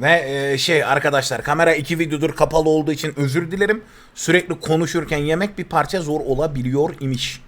Ve e, şey arkadaşlar kamera iki videodur kapalı olduğu için özür dilerim. Sürekli konuşurken yemek bir parça zor olabiliyor imiş.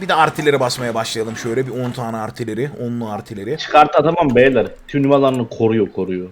Bir de artileri basmaya başlayalım şöyle bir 10 tane artileri, 10'lu artileri. Çıkart atamam beyler. Tüm numaralarını koruyor koruyor.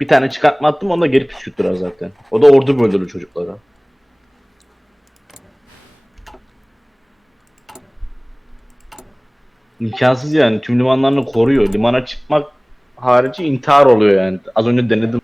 Bir tane çıkartma attım onda geri püskürttüler zaten. O da ordu böldürür çocuklara. İmkansız yani. Tüm limanlarını koruyor. Limana çıkmak harici intihar oluyor yani. Az önce denedim.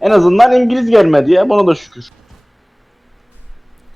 En azından İngiliz gelmedi ya. Buna da şükür.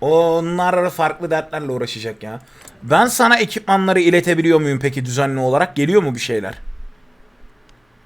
Onlar farklı dertlerle uğraşacak ya. Ben sana ekipmanları iletebiliyor muyum peki düzenli olarak? Geliyor mu bir şeyler?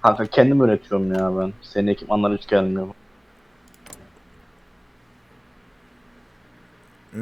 Kanka kendim üretiyorum ya ben. Senin ekipmanlar hiç gelmiyor.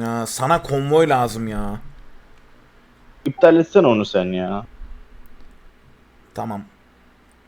Ya, sana konvoy lazım ya. İptal etsene onu sen ya. Tamam.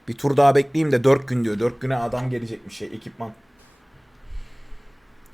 Bir tur daha bekleyeyim de 4 gün diyor. 4 güne adam gelecekmiş şey ekipman.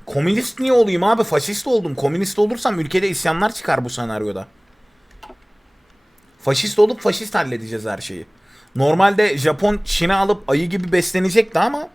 Komünist niye olayım abi? Faşist oldum. Komünist olursam ülkede isyanlar çıkar bu senaryoda. Faşist olup faşist halledeceğiz her şeyi. Normalde Japon Çin'e alıp ayı gibi beslenecekti ama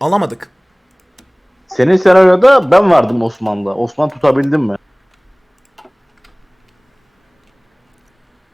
alamadık. Senin senaryoda ben vardım Osman'da. Osman tutabildim mi?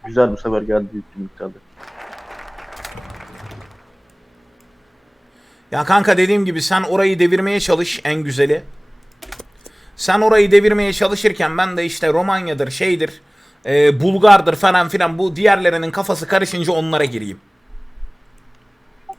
Güzel bu sefer geldi yüklü miktarda. Ya kanka dediğim gibi sen orayı devirmeye çalış en güzeli. Sen orayı devirmeye çalışırken ben de işte Romanya'dır şeydir e, Bulgar'dır falan filan bu diğerlerinin kafası karışınca onlara gireyim.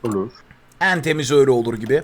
Olur. En temiz öyle olur gibi.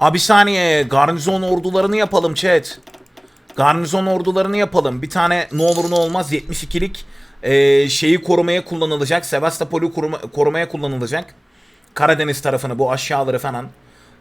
Abi saniye garnizon ordularını yapalım chat. Garnizon ordularını yapalım. Bir tane ne olur ne olmaz 72'lik e, şeyi korumaya kullanılacak. Sevastopol'ü koruma- korumaya kullanılacak. Karadeniz tarafını bu aşağıları falan.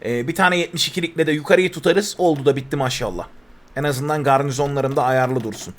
E, bir tane 72'likle de yukarıyı tutarız. Oldu da bitti maşallah. En azından garnizonlarında ayarlı dursun.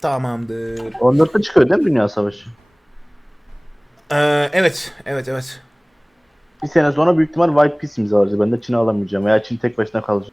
Tamamdır. 14'te çıkıyor değil mi Dünya Savaşı? Ee, evet, evet, evet. Bir sene sonra büyük ihtimal White Peace imzalayacağız. Ben de Çin'i alamayacağım. Veya Çin tek başına kalacak.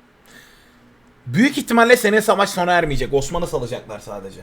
Büyük ihtimalle sene savaş sona ermeyecek. Osman'ı salacaklar sadece.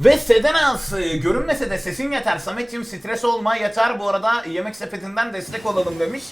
Ve Sedenaz e, görünmese de sesin yeter. Samet'cim stres olma yeter. Bu arada yemek sepetinden destek olalım demiş.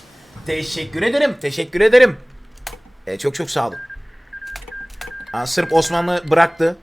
Teşekkür ederim. Teşekkür ederim. E, çok çok sağ olun. Ha, Sırp Osmanlı bıraktı.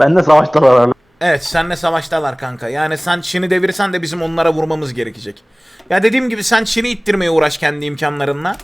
Ben de savaşta zararlı. Evet senle savaştalar kanka. Yani sen Çin'i devirsen de bizim onlara vurmamız gerekecek. Ya dediğim gibi sen Çin'i ittirmeye uğraş kendi imkanlarınla.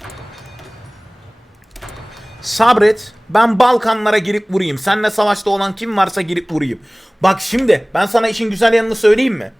Sabret. Ben Balkanlara girip vurayım. Seninle savaşta olan kim varsa girip vurayım. Bak şimdi ben sana işin güzel yanını söyleyeyim mi?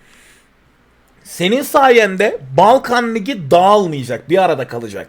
Senin sayende Balkan Ligi dağılmayacak. Bir arada kalacak.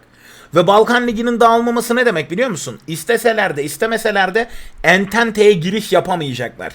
Ve Balkan Ligi'nin dağılmaması ne demek biliyor musun? İsteseler de istemeseler de Entente'ye giriş yapamayacaklar.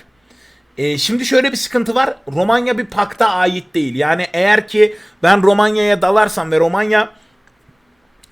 E, şimdi şöyle bir sıkıntı var. Romanya bir pakta ait değil. Yani eğer ki ben Romanya'ya dalarsam ve Romanya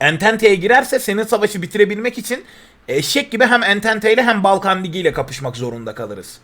Entente'ye girerse senin savaşı bitirebilmek için eşek gibi hem Entente ile hem Balkan Ligi ile kapışmak zorunda kalırız.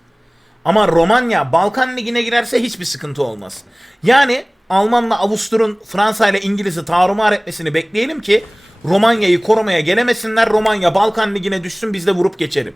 Ama Romanya Balkan Ligi'ne girerse hiçbir sıkıntı olmaz. Yani Almanla Avustur'un Fransa ile İngiliz'i tarumar etmesini bekleyelim ki Romanya'yı korumaya gelemesinler. Romanya Balkan Ligi'ne düşsün biz de vurup geçelim.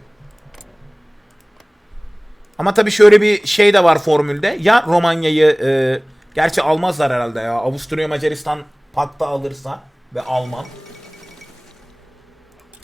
Ama tabii şöyle bir şey de var formülde. Ya Romanya'yı e, gerçi almazlar herhalde ya. Avusturya Macaristan pakta alırsa ve Alman.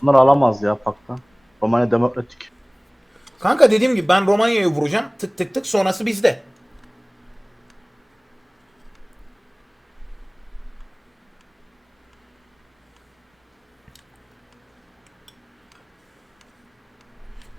Bunlar alamaz ya pakta. Romanya demokratik. Kanka dediğim gibi ben Romanya'yı vuracağım. Tık tık tık sonrası bizde.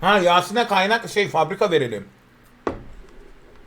Ha Yasin'e kaynak şey fabrika verelim.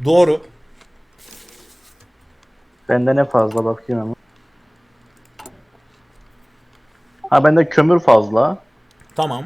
Doğru. Bende ne fazla bakayım hemen. Ha bende kömür fazla. Tamam.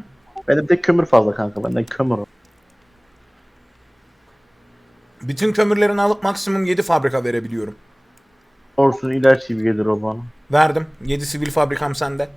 Bende bir tek kömür fazla kanka. Bende kömür. Bütün kömürlerini alıp maksimum 7 fabrika verebiliyorum. Olsun ilaç gibi gelir o bana. Verdim. 7 sivil fabrikam sende.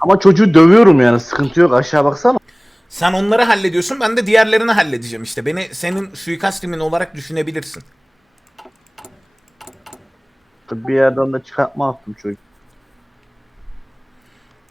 Ama çocuğu dövüyorum yani sıkıntı yok aşağı baksana. Sen onları hallediyorsun ben de diğerlerini halledeceğim işte. Beni senin suikastimin olarak düşünebilirsin. Bir yerden de çıkartma attım çocuk.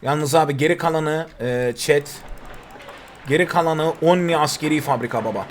Yalnız abi geri kalanı e, chat. Geri kalanı Onni askeri fabrika baba.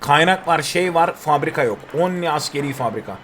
Kaynak var şey var fabrika yok. Onni askeri fabrika.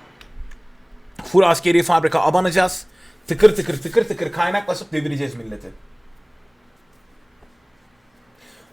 Full askeri fabrika abanacağız. Tıkır tıkır tıkır tıkır kaynak basıp devireceğiz milleti.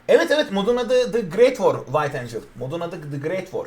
Evet evet modun adı The Great War White Angel. Modun adı The Great War.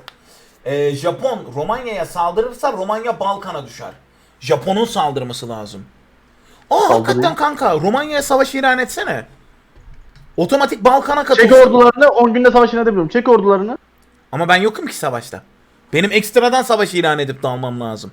Ee, Japon Romanya'ya saldırırsa Romanya Balkan'a düşer. Japon'un saldırması lazım. Aa hakikaten kanka Romanya'ya savaş ilan etsene. Otomatik Balkan'a Çek katılsın. ordularını 10 günde savaş edebiliyorum. Çek ordularını. Ama ben yokum ki savaşta. Benim ekstradan savaş ilan edip de almam lazım.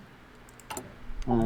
Hmm.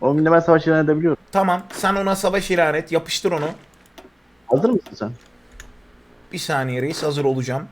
10 günde ben savaş ilan edebiliyorum. Tamam sen ona savaş ilan et yapıştır onu. Hazır mısın sen? Bir saniye reis hazır olacağım.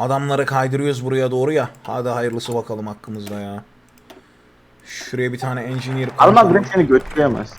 Adamları kaydırıyoruz buraya doğru ya. Hadi hayırlısı bakalım hakkımızda ya. Şuraya bir tane engineer Alman direkt seni götüremez.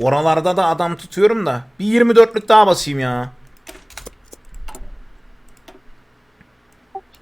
Oralarda da adam tutuyorum da. Bir 24'lük daha basayım ya.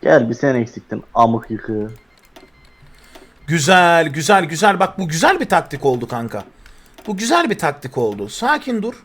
Gel bir sen eksiktin. Amık yıkı. Güzel, güzel, güzel. Bak bu güzel bir taktik oldu kanka. Bu güzel bir taktik oldu. Sakin dur.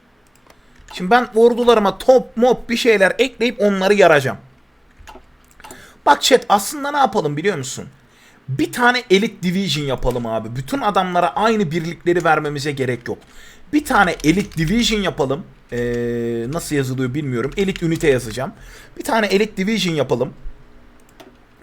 Şimdi ben ordularıma top mop bir şeyler ekleyip onları yaracağım. Bak chat aslında ne yapalım biliyor musun? Bir tane Elite Division yapalım abi. Bütün adamlara aynı birlikleri vermemize gerek yok. Bir tane Elite Division yapalım. Ee, nasıl yazılıyor bilmiyorum. Elite ünite yazacağım. Bir tane Elite Division yapalım.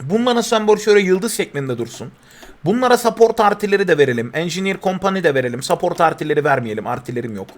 Bunların sembol şöyle yıldız şeklinde dursun. Bunlara support artileri de verelim. Engineer Company de verelim. Support artileri vermeyelim. Artilerim yok.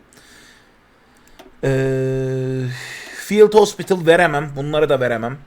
Ee, Field Hospital veremem. Bunları da veremem.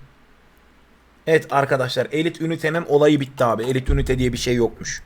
Evet arkadaşlar elit ünitenin olayı bitti abi. Elit ünite diye bir şey yokmuş.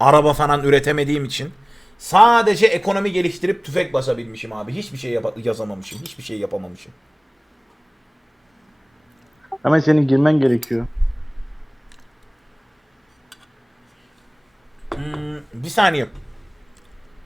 Araba falan üretemediğim için sadece ekonomi geliştirip tüfek basabilmişim abi. Hiçbir şey yazamamışım. Hiçbir şey yapamamışım. Hemen senin girmen gerekiyor. Hmm, bir saniye.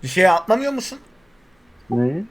Bir şeye atlamıyor musun? Ne?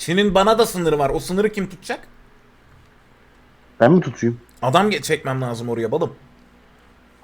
Senin bana da sınırı var. O sınırı kim tutacak? Ben mi tutayım? Adam çekmem lazım oraya balım.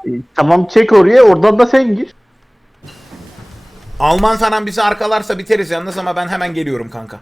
E, tamam çek oraya oradan da sen gir. Alman falan bizi arkalarsa biteriz yalnız ama ben hemen geliyorum kanka.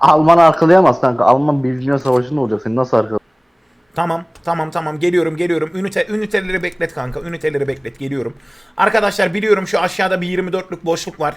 Alman arkalayamaz kanka. Alman bir dünya savaşında olacak. Seni nasıl arkalar? Tamam tamam tamam geliyorum geliyorum. Ünite, üniteleri beklet kanka. Üniteleri beklet geliyorum. Arkadaşlar biliyorum şu aşağıda bir 24'lük boşluk var.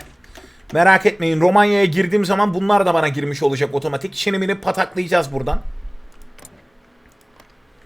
Merak etmeyin Romanya'ya girdiğim zaman bunlar da bana girmiş olacak otomatik. Çinimini pataklayacağız buradan.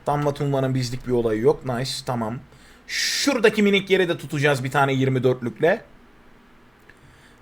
Damla Tunva'nın bizlik bir olayı yok. Nice tamam. Şuradaki minik yeri de tutacağız bir tane 24'lükle.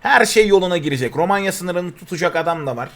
Her şey yoluna girecek. Romanya sınırını tutacak adam da var.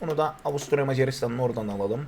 Bunu da Avusturya Macaristan'ın oradan alalım.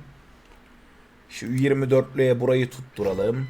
Şu 24'lüğe burayı tutturalım.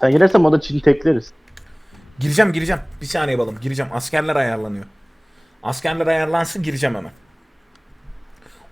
Sen girersen o da Çin'i tekleriz. Gireceğim gireceğim. Bir saniye balım gireceğim. Askerler ayarlanıyor. Askerler ayarlansın gireceğim hemen.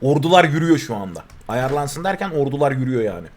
Ordular yürüyor şu anda. Ayarlansın derken ordular yürüyor yani.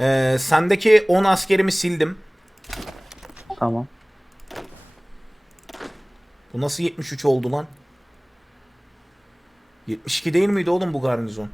Ee, sendeki 10 askerimi sildim. Tamam. Bu nasıl 73 oldu lan? 72 değil miydi oğlum bu garnizon?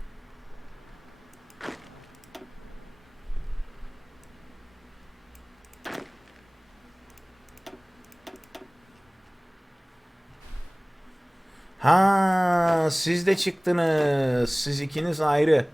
Ha, siz de çıktınız. Siz ikiniz ayrı.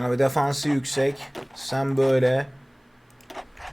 Abi defansı yüksek. Sen böyle.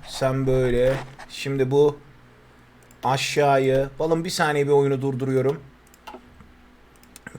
Sen böyle. Şimdi bu aşağıyı. Balım bir saniye bir oyunu durduruyorum.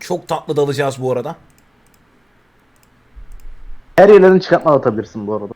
Çok tatlı dalacağız bu arada. Her yerlerini çıkartma atabilirsin bu arada.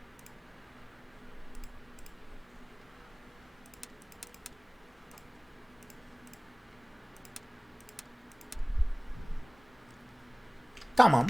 Tamam.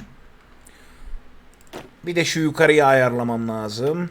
Bir de şu yukarıya ayarlamam lazım.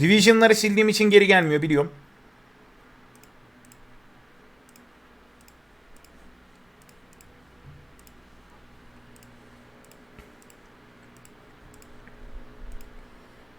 Division'ları sildiğim için geri gelmiyor biliyorum.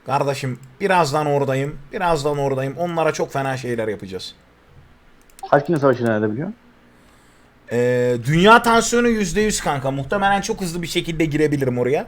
Kardeşim birazdan oradayım. Birazdan oradayım. Onlara çok fena şeyler yapacağız. Kaç gün savaşı nerede biliyor? Ee, dünya tansiyonu %100 kanka. Muhtemelen çok hızlı bir şekilde girebilirim oraya.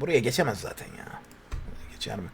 Buraya geçemez zaten ya. Geçer mi?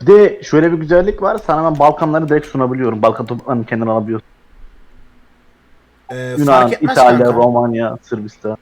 Bir de şöyle bir güzellik var. Sana ben Balkanları direkt sunabiliyorum. Balkan topraklarını kendine alabiliyorsun. Ee, Yunan, İtalya, kanka. Romanya, Sırbistan.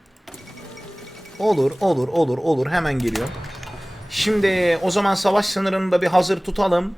Olur, olur, olur, olur. Hemen geliyor. Şimdi o zaman savaş sınırını da bir hazır tutalım.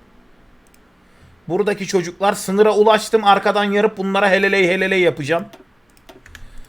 Buradaki çocuklar sınıra ulaştım. Arkadan yarıp bunlara heleley heleley yapacağım.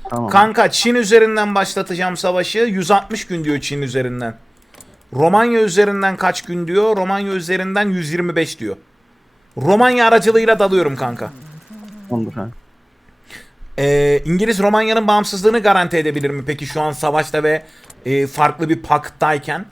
Tamam. Kanka Çin üzerinden başlatacağım savaşı. 160 gün diyor Çin üzerinden. Romanya üzerinden kaç gün diyor? Romanya üzerinden 125 diyor. Romanya aracılığıyla dalıyorum kanka. Ondur ha. Ee, İngiliz Romanya'nın bağımsızlığını garanti edebilir mi peki şu an savaşta ve e, farklı bir pakttayken?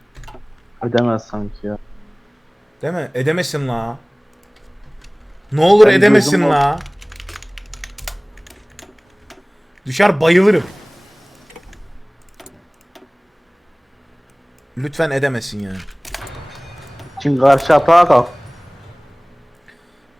Ödemez sanki ya. Değil mi? Edemesin la. Ne olur Ben edemesin la. Düşer bayılırım. Lütfen edemesin yani. Çin karşı atağa kalk.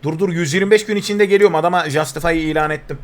Dur dur 125 gün içinde geliyorum adama Justify'ı ilan ettim.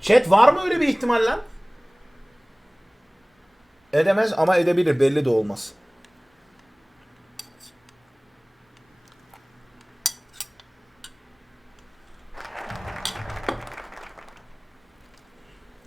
Chat var mı öyle bir ihtimal lan? Edemez ama edebilir belli de olmaz.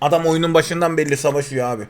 Adam oyunun başından belli savaşıyor abi.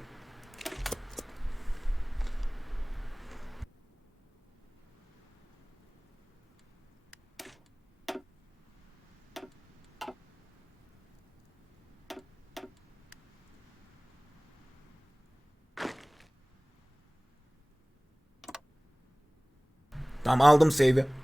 Tamam aldım save'i.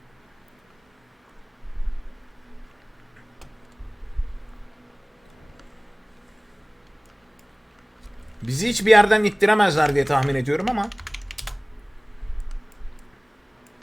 Bizi hiçbir yerden ittiremezler diye tahmin ediyorum ama.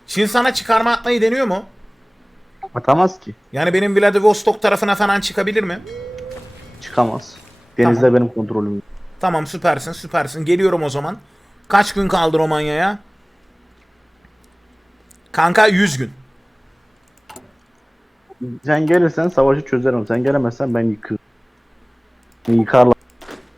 Çin sana çıkarma atmayı deniyor mu? Atamaz ki. Yani benim Vladivostok tarafına falan çıkabilir mi? Çıkamaz. Denizde benim kontrolüm. Tamam süpersin süpersin. Geliyorum o zaman. Kaç gün kaldı Romanya'ya? Kanka 100 gün. Sen gelirsen savaşı çözerim. Sen gelemezsen ben yıkıyorum. Beni Yıkarlar.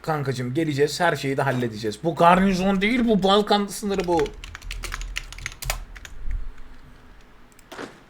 Kankacım geleceğiz her şeyi de halledeceğiz. Bu garnizon değil bu Balkan sınırı bu.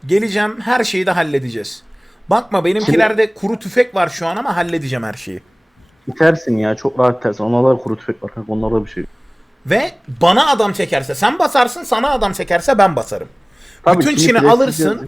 Geleceğim her şeyi de halledeceğiz. Bakma benimkilerde kuru tüfek var şu an ama halledeceğim her şeyi. İtersin ya. Çok rahat itersin. Onlarda da kuru tüfek var. Onlarda bir şey yok. Ve bana adam çekerse sen basarsın sana adam çekerse ben basarım. Tabii, Bütün Çin'i alırsın.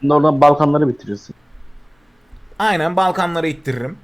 Şimdi oradan Balkanları bitirirsin. Aynen Balkanları ittiririm.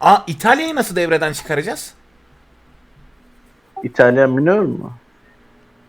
Aa İtalya'yı nasıl devreden çıkaracağız? İtalya minör mü?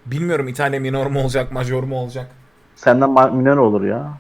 Bilmiyorum İtalya minor mu olacak, major mu olacak? Senden ma- minör olur ya.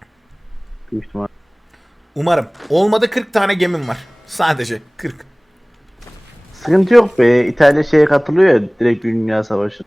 Büyük ihtimal. Umarım. Olmadı 40 tane gemim var. Sadece 40. Sıkıntı yok be. İtalya şeye katılıyor ya direkt Dünya Savaşı.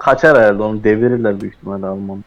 Kaçar herhalde onu devirirler büyük ihtimalle Alman.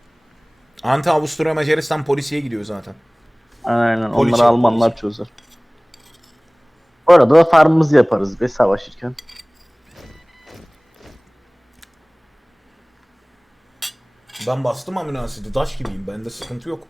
Anti Avusturya Macaristan polisiye gidiyor zaten. Aynen Poliçe, onları Almanlar çözer. Orada da farmımızı yaparız be savaşırken. Ben bastım amino asidi. Daş gibiyim. Bende sıkıntı yok.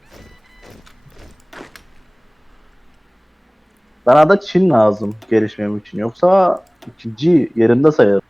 Bana da Çin lazım gelişmem için. Yoksa ikinci yerinde sayarım.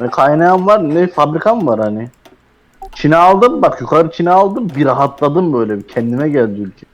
Ne kaynağım var ne fabrikam var hani. Çin'i aldım bak yukarı Çin'i aldım bir rahatladım böyle bir kendime geldi ülke.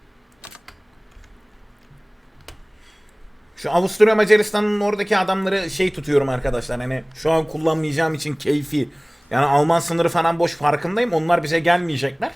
Şu Avusturya Macaristan'ın oradaki adamları şey tutuyorum arkadaşlar. Hani şu an kullanmayacağım için keyfi. Yani Alman sınırı falan boş farkındayım. Onlar bize gelmeyecekler.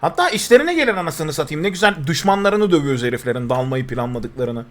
Hatta işlerine gelir anasını satayım. Ne güzel düşmanlarını dövüyoruz heriflerin dalmayı planladıklarını.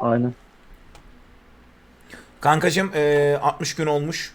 Aynen. Kankacım eee, 60 gün olmuş.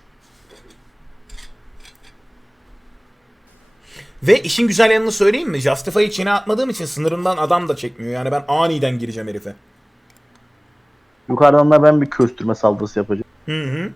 Ve işin güzel yanını söyleyeyim mi? Justify'ı Çin'e atmadığım için sınırından adam da çekmiyor. Yani ben aniden gireceğim herife. Yukarıdan da ben bir köstürme saldırısı yapacağım. Hı hı.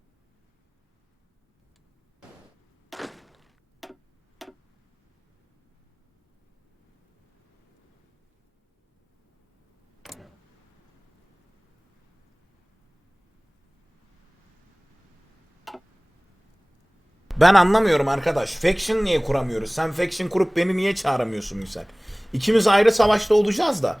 Ben anlamıyorum arkadaş. Faction niye kuramıyoruz? Sen faction kurup beni niye çağıramıyorsun misal? İkimiz ayrı savaşta olacağız da.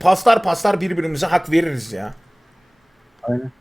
Paslar paslar birbirimize hak veririz ya. Aynen.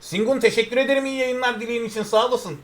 Singun teşekkür ederim iyi yayınlar dileğin için sağ olasın.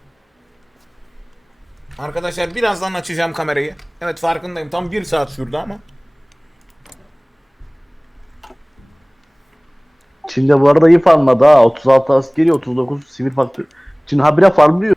Arkadaşlar birazdan açacağım kamerayı. Evet farkındayım tam bir saat sürdü ama. Çin'de bu arada iyi farmladı ha. 36 askeri 39 sivil faktör. Çin habire farmlıyor.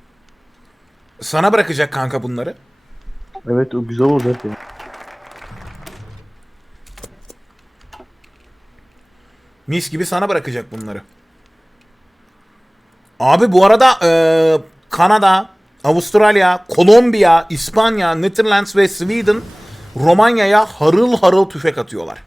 Sana bırakacak kanka bunları. Evet o güzel olacak ya. Mis gibi sana bırakacak bunları. Abi bu arada eee, Kanada, Avustralya, Kolombiya, İspanya, Netherlands ve Sweden Romanya'ya harıl harıl tüfek atıyorlar.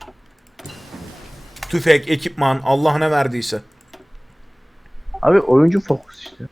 Tüfek, ekipman, Allah ne verdiyse. Abi oyuncu fokus işte.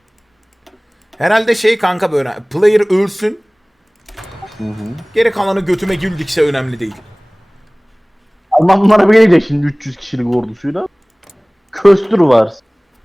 Herhalde şey kanka böyle player ölsün. Hı hı. Geri kalanı götüme gül dikse önemli değil. Almanlara bir gelecek şimdi 300 kişilik ordusuyla. Köstür var.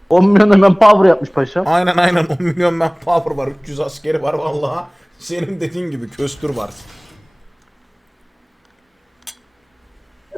10 milyon hemen power yapmış paşam. Aynen aynen 10 milyon man power var 300 askeri var vallahi. Senin dediğin gibi köstür var.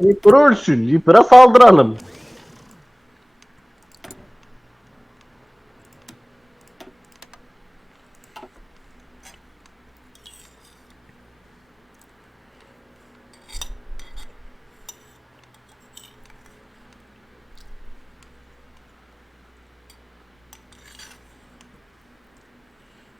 Reaper ölsün. Reaper'a saldıralım.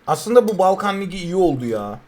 Aslında bu Balkan Ligi iyi oldu ya.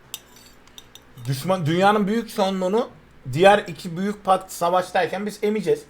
Düşman dünyanın büyük çoğunluğunu diğer iki büyük pakt savaştayken biz emeceğiz.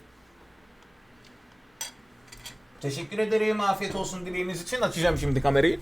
Teşekkür ederim. Afiyet olsun dileğiniz için. Açacağım şimdi kamerayı.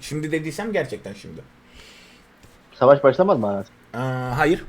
Şimdi dediysem gerçekten şimdi. Savaş başlamaz mı? Aa, hayır.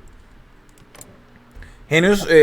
Henüz eee,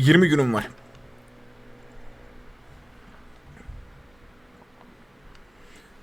20 günüm var.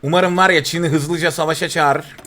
Umarım var ya Çin'i hızlıca savaşa çağırır.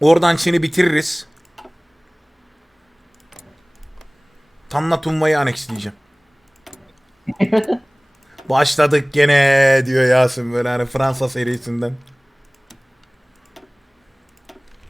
Oradan Çin'i bitiririz. Tanla Tunva'yı annexleyeceğim. Başladık gene diyor Yasin böyle hani Fransa serisinden.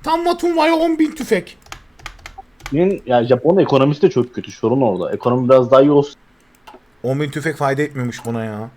Tanla Tunva'ya 10.000 tüfek. Çin'in yani Japon ekonomisi de çok kötü. Sorun orada. Ekonomi biraz daha iyi olsun. 10.000 tüfek fayda etmiyormuş buna ya.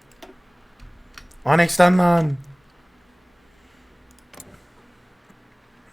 Annex'ten lan.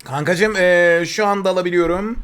Kankacım eee, şu an dalabiliyorum.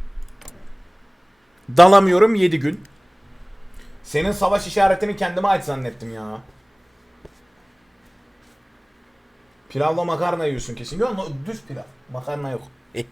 Dalamıyorum 7 gün. Senin savaş işaretini kendime ait zannettim ya. Pilavla makarna yiyorsun kesin. Yok düz pilav. Makarna yok.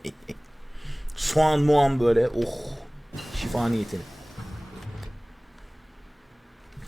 Soğan muan böyle. Oh. Şifa niyetine.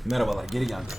Merhabalar geri geldim.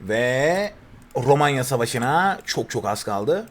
Ve Romanya Savaşı'na çok çok az kaldı.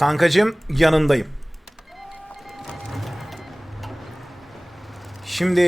Kankacım yanındayım. Şimdi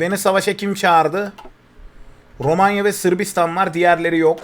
beni savaşa kim çağırdı? Romanya ve Sırbistan var, diğerleri yok.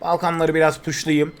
Balkanları biraz tuşlayayım.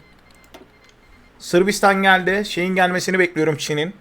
Sırbistan geldi. Şeyin gelmesini bekliyorum Çin'in.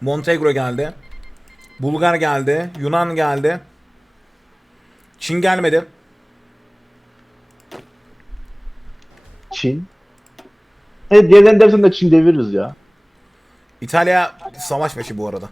Montenegro geldi. Bulgar geldi. Yunan geldi. Çin gelmedi. Çin. Evet diğerlerini dersen de Çin deviririz ya. İtalya savaş başı bu arada.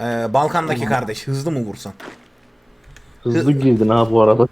Ee, Balkan'daki kardeş hızlı mı vursan? Hızlı girdin ha bu arada.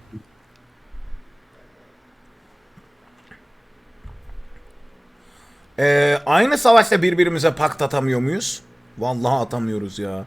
Ee, aynı savaşta birbirimize pakt atamıyor muyuz? Vallahi atamıyoruz ya.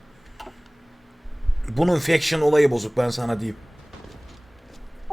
Bunun faction olayı bozuk ben sana diyeyim.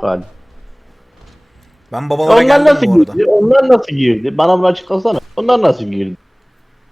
Galiba. Ben babalara Onlar geldim nasıl arada. girdi? Onlar nasıl girdi? Bana bunu açıklasana. Onlar nasıl girdi?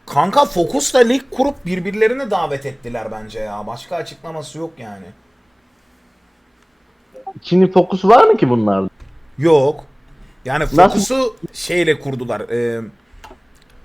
Kanka Focus'la lig kurup birbirlerini davet ettiler bence ya. Başka açıklaması yok yani. Çin'in fokusu var mı ki bunlarda? Yok. Yani Nasıl- Focus'u şeyle kurdular. E,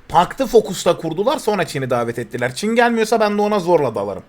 Paktı fokusta kurdular sonra Çin'i davet ettiler. Çin gelmiyorsa ben de ona zorla dalarım.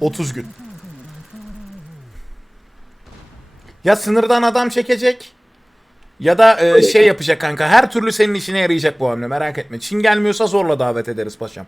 30 gün. Ya sınırdan adam çekecek ya da e, şey yapacak kanka. Her türlü senin işine yarayacak bu hamle merak etme. Çin gelmiyorsa zorla davet ederiz paşam.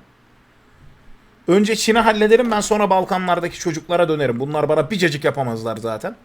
Önce Çin'i hallederim ben sonra Balkanlardaki çocuklara dönerim. Bunlar bana bir cacık yapamazlar zaten.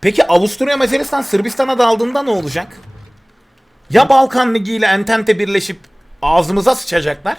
Peki Avusturya Macaristan Sırbistan'a daldığında ne olacak? Ya Balkan Ligi ile Entente birleşip ağzımıza sıçacaklar.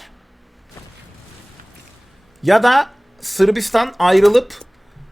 Ya da Sırbistan ayrılıp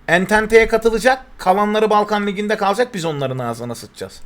Entente'ye katılacak. Kalanları Balkan Ligi'nde kalacak. Biz onların ağzına sıçacağız.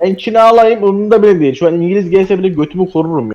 Ben Çin'i alayım umurumda bile değil. Şu an İngiliz gelse bile götümü korurum ya.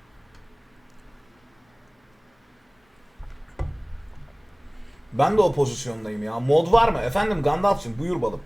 Ben de o pozisyondayım ya. Mod var mı? Efendim Gandalf'cığım buyur balım.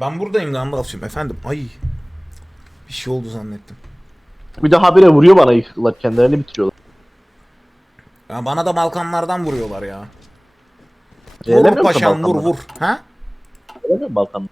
Ben buradayım Gandalf'cığım efendim. Ay. Bir şey oldu zannettim. Bir de habire vuruyor bana yıkıklar. Kendilerini bitiriyorlar. Ya bana da Balkanlardan vuruyorlar ya. Eğlenmiyor Vur musun paşam vur vur. Ha? Öyle mi Balkan?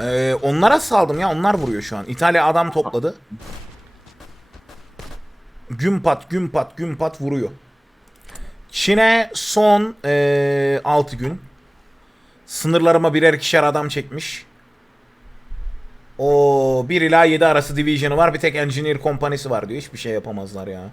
Ee, onlara saldım ya onlar vuruyor şu an. İtalya adam topladı. Güm pat güm pat güm pat vuruyor. Çin'e son ee, 6 gün. Sınırlarıma birer ikişer adam çekmiş. O 1 ila 7 arası division'ı var. Bir tek engineer kompanisi var diyor. Hiçbir şey yapamazlar ya.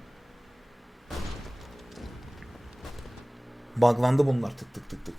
Buglandı bunlar tık tık tık tık.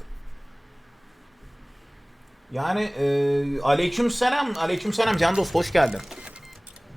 Yani e, aleyküm selam, aleyküm selam Can dost hoş geldin.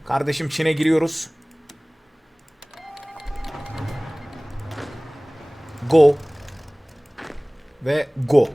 Kardeşim Çin'e giriyoruz. Go. Ve go.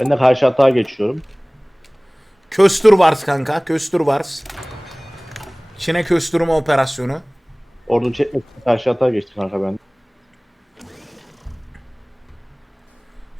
Ben de karşı hata geçiyorum. Köstür Vars kanka, Köstür Vars. Çin'e köstürme operasyonu. Ordu çekmek için karşı hata geçti kanka ben.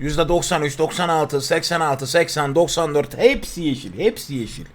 %93, 96, 86, 80, 94 hepsi yeşil. Hepsi yeşil.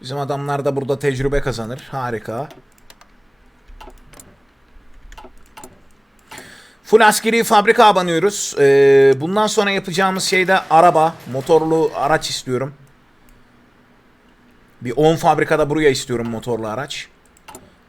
Bizim adamlar da burada tecrübe kazanır. Harika. Full askeri fabrika abanıyoruz. Ee, bundan sonra yapacağımız şey de araba, motorlu araç istiyorum. Bir 10 fabrikada buraya istiyorum motorlu araç.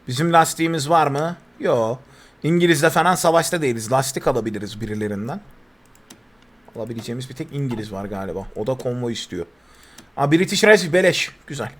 Bizim lastiğimiz var mı? Yo. İngiliz'de falan savaşta değiliz. Lastik alabiliriz birilerinden. Alabileceğimiz bir tek İngiliz var galiba. O da konvoy istiyor. Aa, British Raj beleş. Güzel.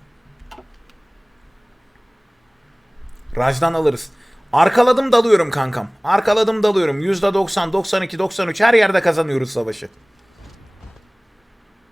Raj'dan alırız. Arkaladım dalıyorum kankam. Arkaladım dalıyorum. %90, 92, 93 her yerde kazanıyoruz savaşı.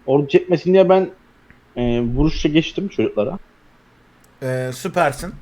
Ordu çekmesin diye ben e, vuruşça geçtim çocuklara. Ee, süpersin.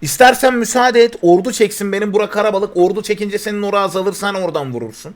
İstersen müsaade et. Ordu çeksin benim Burak Karabalık. Ordu çekince senin ora azalır sen oradan vurursun.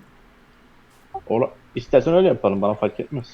Ora, istersen öyle yapalım bana fark etmez.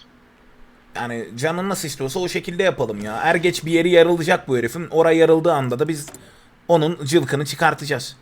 Yani canın nasıl istiyorsa o şekilde yapalım ya. Er geç bir yeri yarılacak bu herifin. Oraya yarıldığı anda da biz onun cılkını çıkartacağız.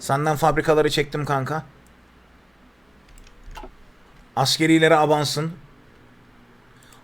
Senden fabrikaları çektim kanka. Askerilere avansın.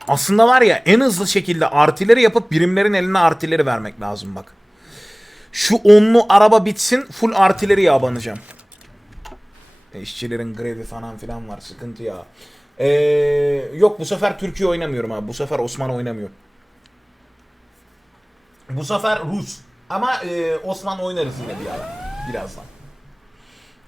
Aslında var ya en hızlı şekilde artileri yapıp birimlerin eline artileri vermek lazım bak. Şu onlu araba bitsin full artileriye abanacağım. İşçilerin grevi falan filan var sıkıntı ya. Ee, yok bu sefer Türkiye oynamıyorum abi. Bu sefer Osman oynamıyor. Bu sefer Rus. Ama e, Osman oynarız yine bir ara. Birazdan.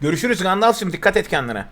Görüşürüz Gandalf'cığım dikkat et kendine.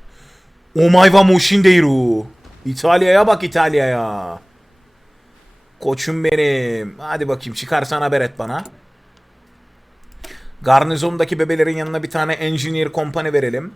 Omayva Moşindeiru. İtalya'ya bak İtalya'ya. Koçum benim. Hadi bakayım çıkarsan haber et bana. Garnizondaki bebelerin yanına bir tane engineer company verelim.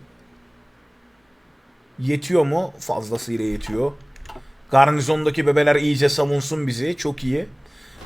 Yetiyor mu? Fazlasıyla yetiyor. Garnizondaki bebeler iyice savunsun bizi. Çok iyi.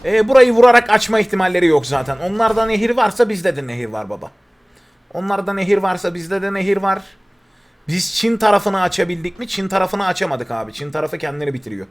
E, burayı vurarak açma ihtimalleri yok zaten. Onlarda nehir varsa bizde de nehir var baba. Onlarda nehir varsa bizde de nehir var. Biz Çin tarafını açabildik mi? Çin tarafını açamadık abi. Çin tarafı kendini bitiriyor.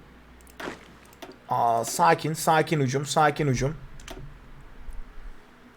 Aa, sakin, sakin hücum, sakin hücum.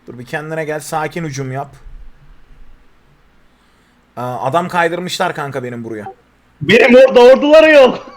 Dur bir kendine gel, sakin hücum yap. Aa, adam kaydırmışlar kanka benim buraya. Benim orada orduları yok.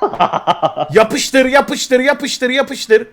Yapıştır yapıştır yapıştır yapıştır.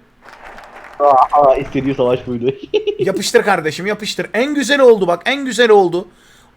Aa, istediği savaş buydu. Yapıştır kardeşim yapıştır. En güzel oldu bak en güzel oldu.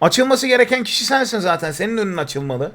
Açılması gereken kişi sensin zaten. Senin önün açılmalı.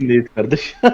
Değil kardeş.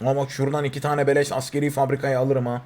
Ama bak şuradan iki tane beleş askeri fabrikayı alırım ha.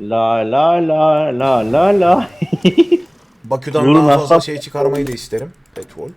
la la la la la la. Bakü'den Vurun daha fazla şey çıkarmayı da isterim. Petrol.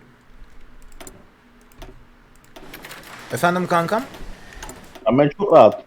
Efendim kankam? Ama ben çok rahat.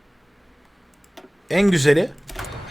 En güzeli.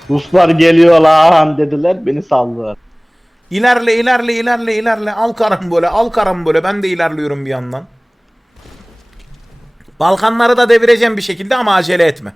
Ruslar geliyor lan dediler beni saldılar. İlerle ilerle ilerle ilerle. Al karambole al karambole. Ben de ilerliyorum bir yandan. Balkanları da devireceğim bir şekilde ama acele etme.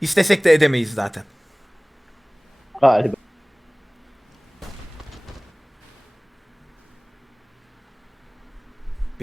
İstesek de edemeyiz zaten. Galiba.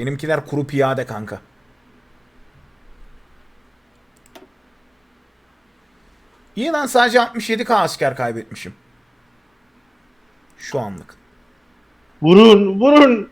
Benimkiler kuru piyade kanka. İyi lan sadece 67k asker kaybetmişim. Şu anlık. Vurun vurun.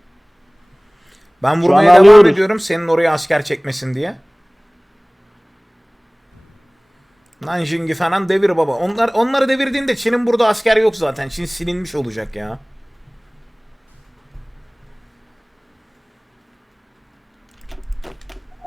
Ben vurmaya devam alıyoruz. ediyorum senin oraya asker çekmesin diye. Nanjing'i falan devir baba. Onlar onları devirdiğinde Çin'in burada asker yok zaten. Çin silinmiş olacak ya.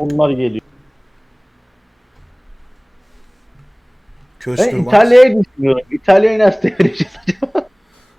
Onlar geliyor. Ben bak. İtalya'yı düşünüyorum. İtalya'yı nasıl devireceğiz acaba?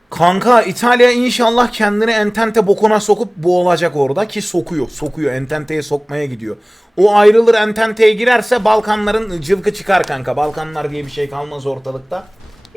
Kanka İtalya inşallah kendini Entente bokuna sokup boğulacak orada ki sokuyor. Sokuyor. Entente'ye sokmaya gidiyor. O ayrılır Entente'ye girerse Balkanların cılkı çıkar kanka. Balkanlar diye bir şey kalmaz ortalıkta.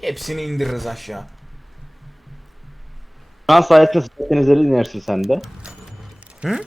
Hepsini indiririz aşağı. Sayesinde sıcak denizleri inersin sen de. Hı?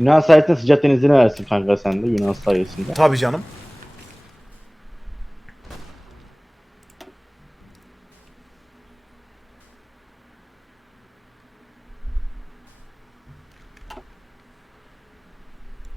Yunan sayesinde sıcak denizleri inersin kanka sen de Yunan sayesinde. Tabii canım.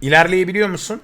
İlerleyebiliyor musun?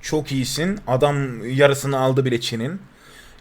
Çok iyisin. Adam yarısını aldı bile Çin'in.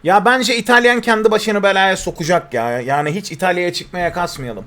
Ya bence İtalyan kendi başını belaya sokacak ya. Yani hiç İtalya'ya çıkmaya kasmayalım.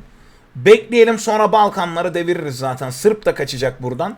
Bekleyelim sonra Balkanları deviririz zaten. Sırp da kaçacak buradan.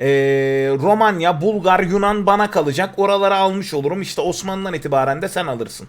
Ee, Romanya, Bulgar, Yunan bana kalacak. Oraları almış olurum. İşte Osmanlı'dan itibaren de sen alırsın.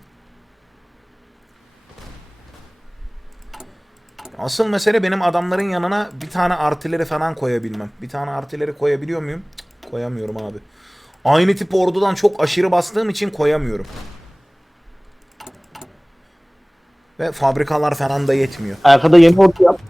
Asıl mesele benim adamların yanına bir tane artileri falan koyabilmem. Bir tane artileri koyabiliyor muyum? Cık, koyamıyorum abi. Aynı tip ordudan çok aşırı bastığım için koyamıyorum. Ve fabrikalar falan da yetmiyor. Arkada yeni ordu yap.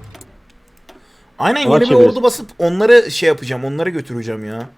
Aynen yeni bir ordu basıp onları şey yapacağım. Onları götüreceğim ya.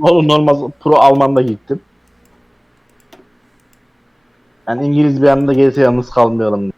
Oğlum normal pro Alman'da gittim. Yani İngiliz bir yanında gelirse yalnız kalmayalım.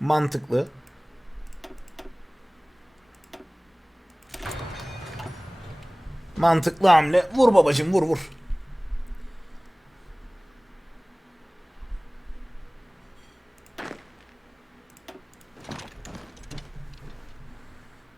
Mantıklı. Mantıklı hamle. Vur babacım vur vur.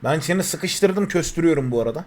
Ben seni sıkıştırdım köstürüyorum bu arada.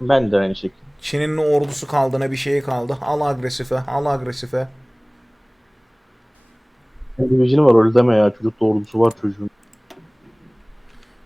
Ben de aynı şekilde. Çin'in ordusu kaldı ne bir şeyi kaldı. Al agresife, al agresife. Division'ı var öyle deme ya. Çocuk ordusu var çocuğun.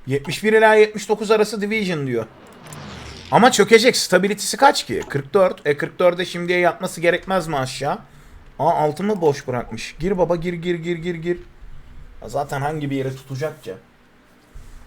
71 ila 79 arası division diyor. Ama çökecek. Stability'si kaç ki? 44. E 44'e şimdiye yatması gerekmez mi aşağı? Aa altımı boş bırakmış. Gir baba gir gir gir gir gir. Zaten hangi bir yere tutacak ki?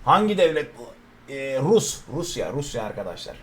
Hangi devlet bu? Ee, Rus. Rusya. Rusya arkadaşlar.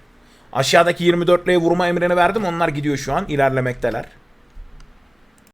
Aşağıdaki 24'lüye vurma emrini verdim. Onlar gidiyor şu an. ilerlemekteler.